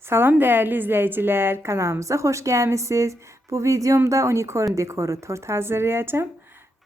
Salam değerli izleyiciler, kanalımıza hoş gelmişsiniz. Bu videomda unicorn dekoru tort hazırlayacağım.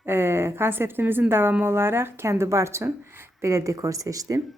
Ee, konseptimizin devamı olarak kendi bar belə dekor seçtim.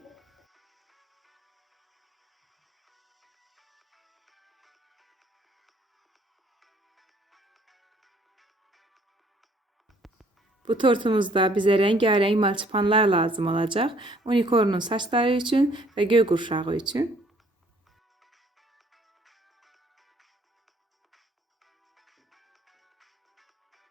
Bu tortumuzda bize rengarenk marsipanlar lazım olacak. Unicornun saçları için ve göy kuşağı için.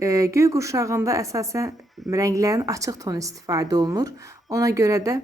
Göy qurşağında əsasən rənglərin açıq ton istifadə olunur. Ona görə də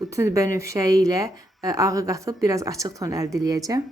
bütün bənövşəyi ilə e, ağı qatıb biraz açıq ton əldə edəcəm.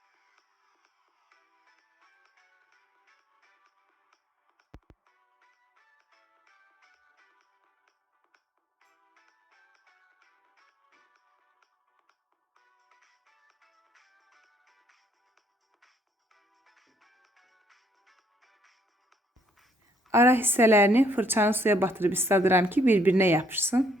Ara hissələrini fırçanı suya batırıb isladıram ki, bir-birinə yapışsın.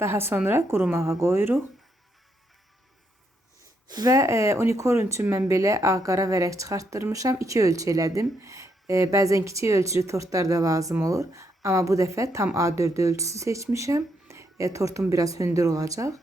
Daha sonra qurumağa qoyuruq. Və e, unicorn üçün mən belə ağ-qara vərəq çıxartdırmışam. 2 ölçü elədim. E, bəzən kiçik ölçülü tortlar da lazım olur. Amma bu dəfə tam A4 ölçüsü seçmişəm. E, tortum biraz hündür olacaq.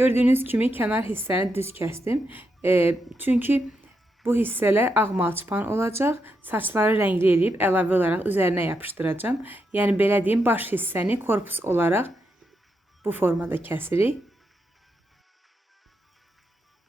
Gördüğünüz kimi kənar hissəni düz kəsdim. E, çünki bu hissələr ağ malçıpan olacaq. Saçları rəngli eləyib əlavə olaraq üzərinə yapışdıracağam. Yəni belə deyim, baş hissəni korpus olaraq bu formada kəsirik.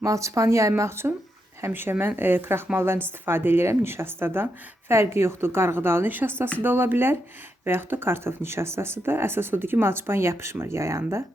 Malçıpanı yaymaq üçün həmişə mən e, kraxmaldan istifadə edirəm, nişastadan. Fərqi yoxdur, qarğıdalı nişastası da ola bilər və yaxud da kartof nişastası da. Əsas odur ki, malçıpan yapışmır yayanda.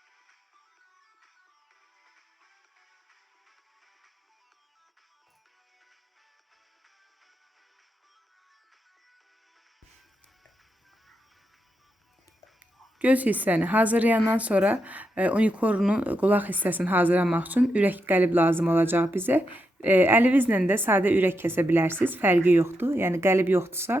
Göz hissəni hazırlayandan sonra e, unikornun qulaq hissəsini hazırlamaq üçün ürək qəlib lazım olacaq bizə. E, əlinizlə də sadə ürək kəsə bilərsiniz. Fərqi yoxdur. Yəni qəlib yoxdursa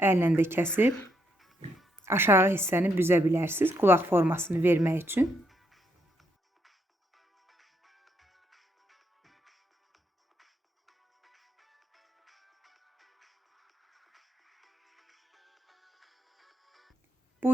əllə də kəsib aşağı hissəni büzə bilərsiniz qulaq formasını vermək üçün.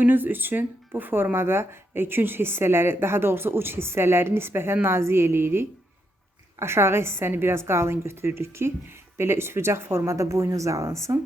Buynuz üçün bu formada e, künc hissələri, daha doğrusu uç hissələri nisbətən nazik eləyirik. Aşağı hissəni biraz qalın götürürük ki, belə üçbucaq formada buynuz alınsın.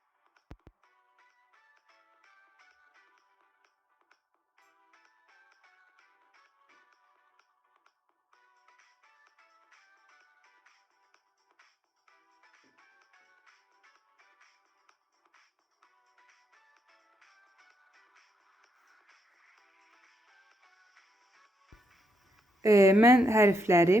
E, mən hərfləri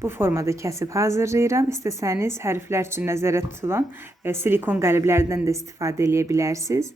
bu formada kəsib hazırlayıram. İstəsəniz hərflər üçün nəzərdə tutulan e, silikon qəliblərdən də istifadə edə bilərsiniz.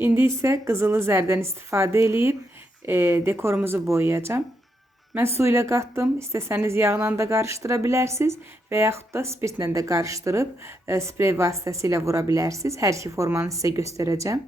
İndi isə qızılı zərdən istifadə eləyib e, dekorumuzu boyayacağım. Mən su ilə qatdım. İstəsəniz yağla da qarışdıra bilərsiniz və yaxud da spirtlə də qarışdırıb e, sprey vasitəsilə vura bilərsiniz. Hər iki formanı sizə göstərəcəm.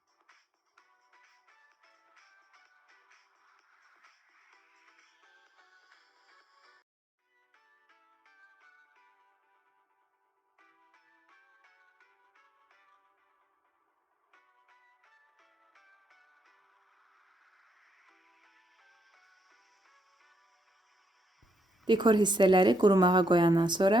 Dekor hissələri qurumağa qoyandan sonra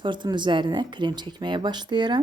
tortun üzərinə krem çəkməyə başlayıram.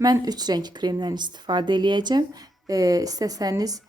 Mən 3 rəng kremdən istifadə eləyəcəm. E, istəsəniz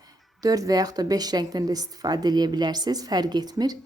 4 və yaxud da 5 rəngdən də istifadə edə bilərsiniz. Fərq etmir.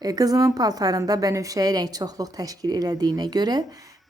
E, qızımın paltarında bənövşəyi rəng çoxluq təşkil elədiyinə görə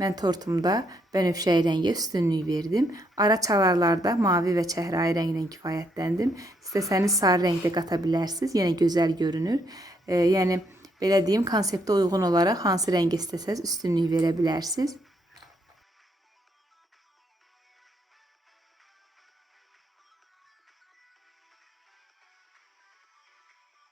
mən tortumda bənövşəyi rəngə üstünlük verdim. Ara çalarlarda mavi və çəhrayı rənglə kifayətləndim. İstəsəniz sarı rəng də qata bilərsiniz. Yenə gözəl görünür. E, yəni belə deyim, konseptə uyğun olaraq hansı rəng istəsəz üstünlük verə bilərsiniz.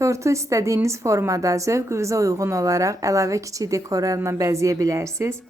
Tortu istədiyiniz formada zövqünüzə uyğun olaraq əlavə kiçik dekorlarla bəzəyə bilərsiniz.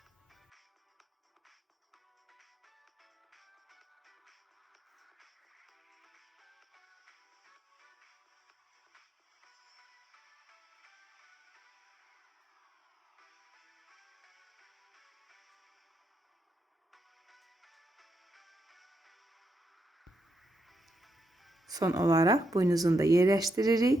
Son olaraq buynuzunu da yerləşdiririk.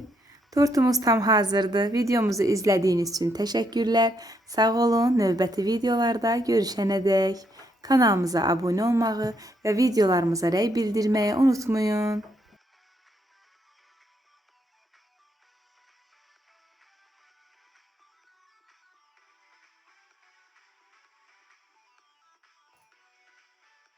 Tortumuz tam hazırdır. Videomuzu izlədiyiniz üçün təşəkkürlər. Sağ olun. Növbəti videolarda görüşənədək kanalımıza abunə olmağı və videolarımıza rəy bildirməyi unutmayın.